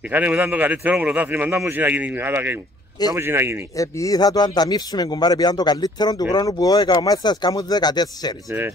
Είχαν μου ήταν το καλύτερο πρωτάθλημα, να μου έχει να γίνει, αλλά και μου. Να μου έχει να γίνει. Επειδή θα το ανταμείψουμε κουμπάρε επειδή ήταν το καλύτερο του Ναι. χρόνου που 12 ομάδες σας κάνουν 14. Ε.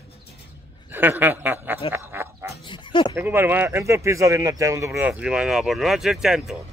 Εγώ πάρε, μα δεν το πείσατε να πιάνουν το πρωτάθλημα ενώ από νόα και πιάνουν το.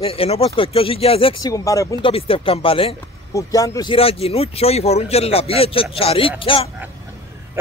Ε, ενώ πως το 2006 κουμπάρε, πού το πιστεύκαν πάλι, που πιάνουν τους Ιρακινούς και όλοι φορούν και λαπίες και τσαρίκια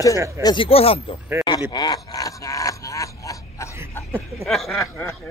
και εσηκώσαν το.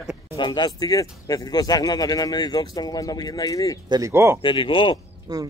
Φίλιπ. Φαντάστηκες, εθνικός άχνας να πέναμε η δόξη στον κομμάτι που είχε να γίνει. Τελικό. Τελικό. Μμ.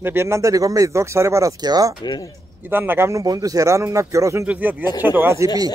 Ναι, πιέναν τελικό με η δόξα ρε Παρασκευά. Ε. Ήταν να κάνουν πόντους τους εράνουν να πιωρώσουν τους διατητές και το γάσι πει.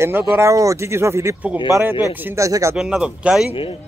Ενώ τώρα ο Κίκης ο Φιλίππου κουμπάρε το 60% να το πιάει Ναι.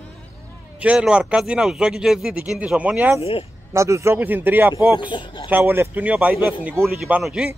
και λοαρκάζει να ουζώκει και δυτική της ομόνιας Ναι. να τους ζώκουν στην τρία box και αγολευτούν οι οπαοί του εθνικού λίγοι πάνω εκεί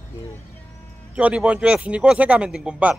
και ο λοιπόν και ο εθνικός έκαμε την κουμπάρα.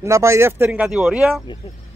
Να πάει δεύτερη κατηγορία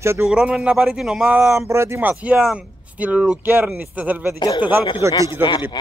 και του χρόνου να πάρει την ομάδα προετοιμασία στη Λουκέρνη, στις ελβετικές της Άλπης ο Κίκης ο Φιλίππου.